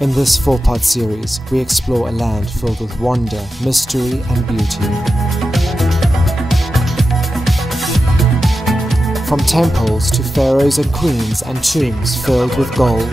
In this four part series, we explore a land filled with wonder, mystery, and beauty. From temples to pharaohs and queens and tombs filled with gold.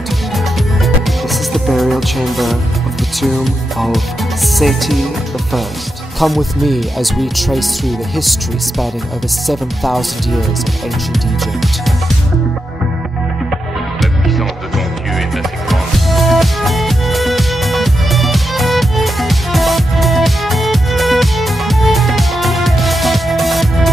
This is the burial chamber of the tomb of Seti I. Come with me as we trace through the history spanning over 7,000 years of ancient Egypt.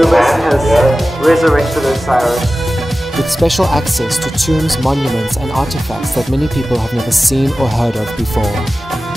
Anubis has resurrected Osiris. with special access to tombs, monuments, and artifacts that many people have never seen or heard of before.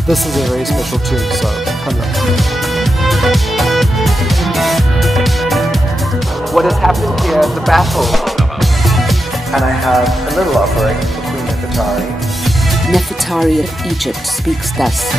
This is a very special tomb, so come look. What has happened here is the battle. And I have a little offering for Queen Nefertari. Nefertari of Egypt speaks thus.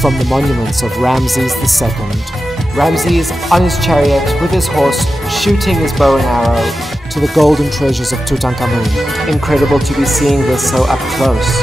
From the monuments of Ramses II, Ramses on his chariot with his horse shooting his bow and arrow, to the golden treasures of Tutankhamun. Incredible to be seeing this so up close.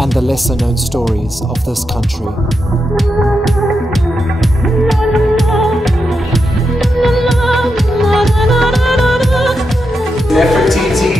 And the lesser known stories of this country. Nefertiti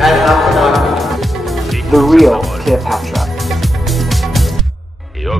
and Akhenaten. The real Cleopatra. Et.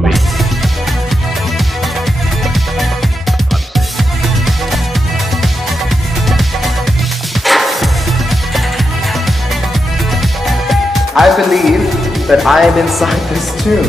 I believe that I am inside this tomb.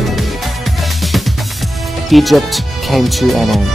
Egypt came to an end.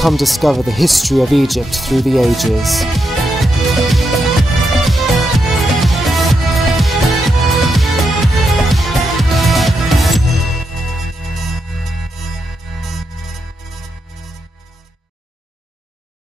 Come discover the history of Egypt through the ages.